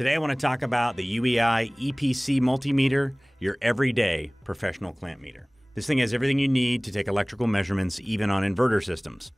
Today I want to talk about the UEI EPC multimeter, your everyday professional clamp meter. This thing has everything you need to take electrical measurements even on inverter systems,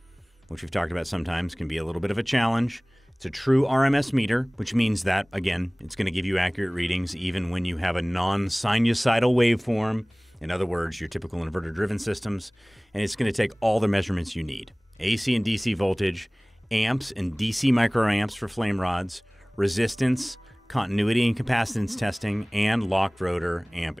which we've talked about sometimes can be a little bit of a challenge. It's a true RMS meter, which means that, again, it's going to give you accurate readings even when you have a non sinusoidal waveform. In other words, your typical inverter driven systems. And it's going to take all the measurements you need AC and DC voltage, amps and DC microamps for flame rods, resistance, continuity and capacitance testing, and locked rotor amp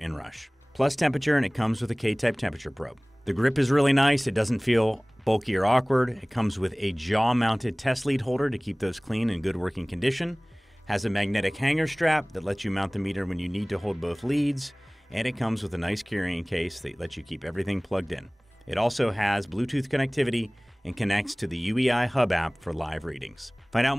inrush. Plus temperature, and it comes with a K type temperature probe. The grip is really nice. It doesn't feel bulky or awkward. It comes with a jaw mounted test lead holder to keep those clean and good working condition. Has a magnetic hanger strap that lets you mount the meter when you need to hold both leads. And it comes with a nice carrying case that lets you keep everything plugged in. It also has Bluetooth connectivity and connects to the UEI Hub app for live readings. Find out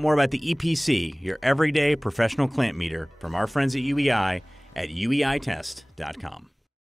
more about the EPC, your everyday professional clamp meter, from our friends at UEI at ueitest.com.